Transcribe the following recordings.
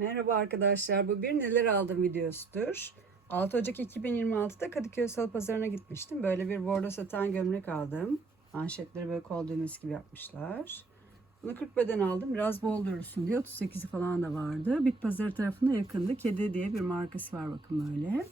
Merhaba arkadaşlar. Bu bir neler aldım videosudur. 6 Ocak 2026'da Kadıköy Salı Pazarı'na gitmiştim. Böyle bir bordo satan gömlek aldım. Manşetleri böyle kol düğmesi gibi yapmışlar. Bunu 40 beden aldım. Biraz bol durursun diye. 38'i falan da vardı. Bit pazarı tarafına yakındı. Kedi diye bir markası var bakın böyle.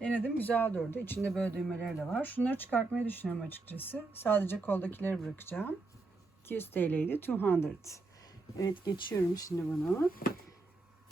Denedim güzel durdu. İçinde böyle düğmeler de var. Şunları çıkartmayı düşünüyorum açıkçası. Sadece koldakileri bırakacağım. 200 TL'ydi. 200. Evet geçiyorum şimdi bunu.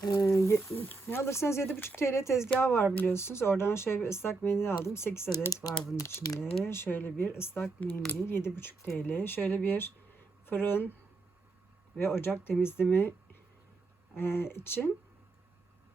Ee, ne alırsanız 7,5 TL tezgahı var biliyorsunuz. Oradan şöyle bir ıslak mendil aldım. 8 adet var bunun içinde. Şöyle bir ıslak mendil 7,5 TL. Şöyle bir fırın ve ocak temizleme e, için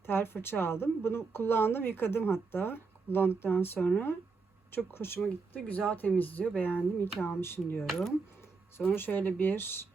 tel fırça aldım. Bunu kullandım, yıkadım hatta. Kullandıktan sonra çok hoşuma gitti. Güzel temizliyor. Beğendim. İyi ki almışım diyorum. Sonra şöyle bir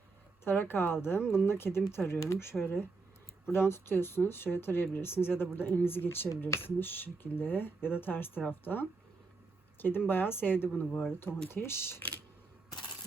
tarak aldım. Bununla kedimi tarıyorum. Şöyle Buradan tutuyorsunuz. Şöyle tarayabilirsiniz ya da burada elinizi geçirebilirsiniz şu şekilde ya da ters taraftan. Kedim bayağı sevdi bunu bu arada tontiş.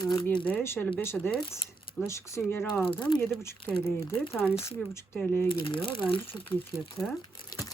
Bir de şöyle 5 adet bulaşık süngeri aldım. 7,5 TL'ydi. Tanesi 1,5 TL'ye geliyor. Bence çok iyi fiyatı.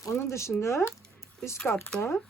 Onun dışında üst katta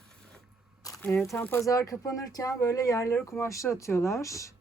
e, tam pazar kapanırken böyle yerlere kumaşlar atıyorlar.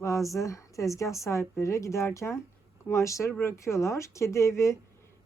Bazı tezgah sahipleri giderken kumaşları bırakıyorlar. Kedi evi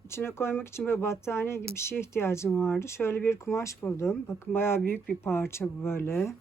içine koymak için böyle battaniye gibi bir şeye ihtiyacım vardı. Şöyle bir kumaş buldum. Bakın bayağı büyük bir parça bu böyle.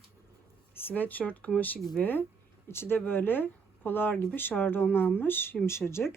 Sweatshirt kumaşı gibi. İçi de böyle polar gibi şardonlanmış yumuşacık.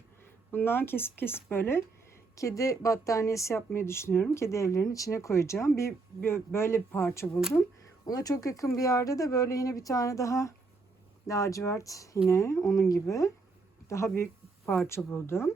Bundan kesip kesip böyle kedi battaniyesi yapmayı düşünüyorum. Kedi evlerinin içine koyacağım. Bir, bir böyle bir parça buldum. Ona çok yakın bir yerde de böyle yine bir tane daha lacivert yine onun gibi daha büyük parça buldum.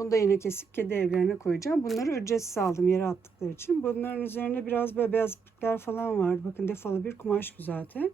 Bunu da yine kesip kedi evlerine koyacağım. Bunları ücretsiz aldım yere attıkları için. Bunların üzerinde biraz böyle beyaz iplikler falan vardı. Bakın defalı bir kumaş bu zaten.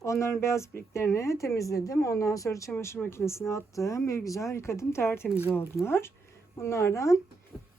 Onların beyaz ipliklerini temizledim. Ondan sonra çamaşır makinesine attım. Bir güzel yıkadım. Tertemiz oldular. Bunlardan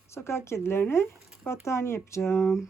sokak kedilerine battaniye yapacağım.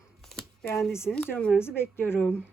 Beğendiyseniz yorumlarınızı bekliyorum.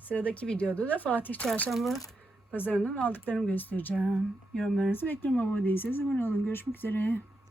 Sıradaki videoda da Fatih Çarşamba pazarından aldıklarımı göstereceğim. Yorumlarınızı bekliyorum. Abone değilseniz abone olun. Görüşmek üzere.